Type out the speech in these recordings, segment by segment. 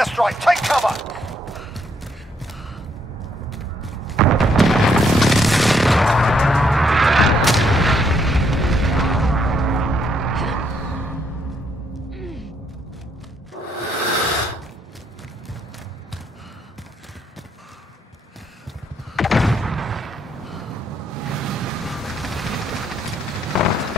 airstrike. Take cover.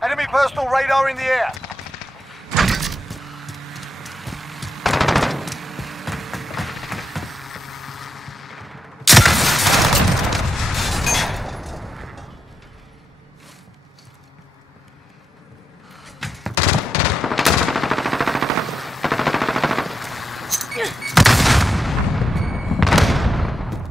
Enemy personal radar in the air.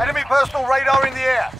Enemy personal radar in the air.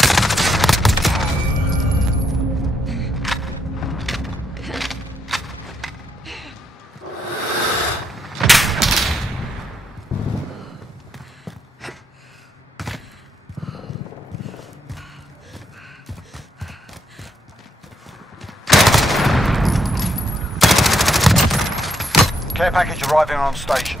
Care package arriving on station.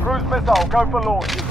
Cruise missile, go for launch.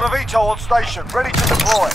Got a VTOL on station, ready to deploy.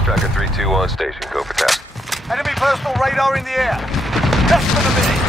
Striker 3-2 on station. Go for task. Enemy personal radar in the air. Less than a minute.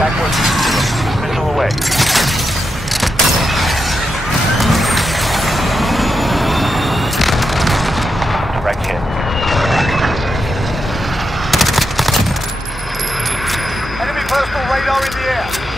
Jackwood, missile away. Direct hit. Enemy personal radar in the air.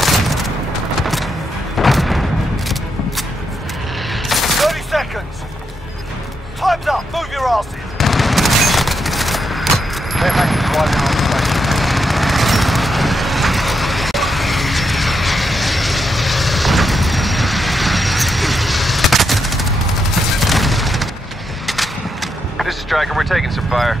Striker. We're taking some fire. It's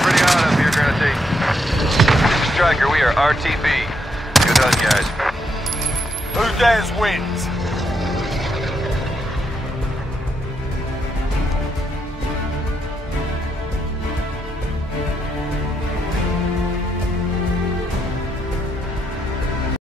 pretty hot up here, Grenadier. This Striker. We are RTB. Good hunt, guys. Who dares wins?